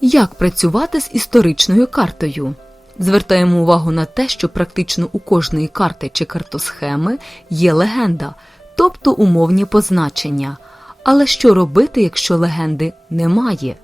Як працювати з історичною картою? Звертаємо увагу на те, що практично у кожної карти чи картосхеми є легенда, тобто умовні позначення. Але що робити, якщо легенди немає?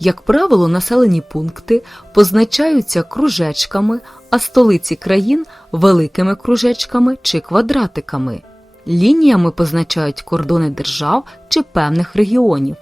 Як правило, населені пункти позначаються кружечками, а столиці країн великими кружечками чи квадратиками. Лініями позначають кордони держав чи певних регіонів.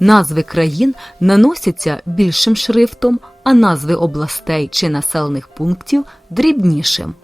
Назви країн наносяться більшим шрифтом, а назви областей чи населених пунктів дрібнішим.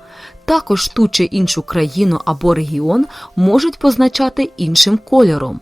Також ту чи іншу країну або регіон можуть позначати іншим кольором.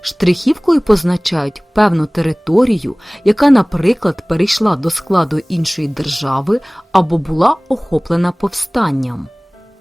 Штрихівкою позначають певну територію, яка, наприклад, перейшла до складу іншої держави або була охоплена повстанням.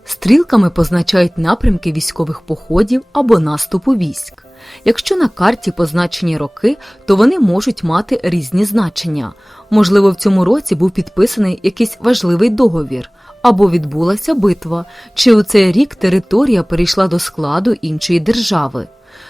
Стрілками позначають напрямки військових походів або наступу військ. Якщо на карті позначені роки, то вони можуть мати різні значення. Можливо, в цьому році був підписаний якийсь важливий договір, або відбулася битва, чи у цей рік територія перейшла до складу іншої держави.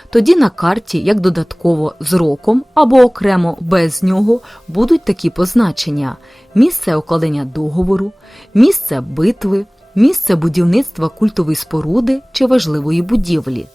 Тоді на карті, як додатково з роком або окремо без нього, будуть такі позначення: місце укладення договору, місце битви, місце будівництва культової споруди чи важливої будівлі.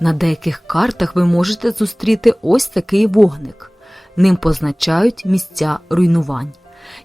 На деяких картах ви можете зустріти ось такий вогник. Ним позначають місця руйнувань.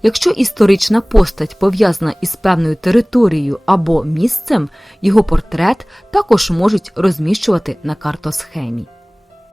Якщо історична постать пов'язана із певною територією або місцем, його портрет також можуть розміщувати на картосхемі.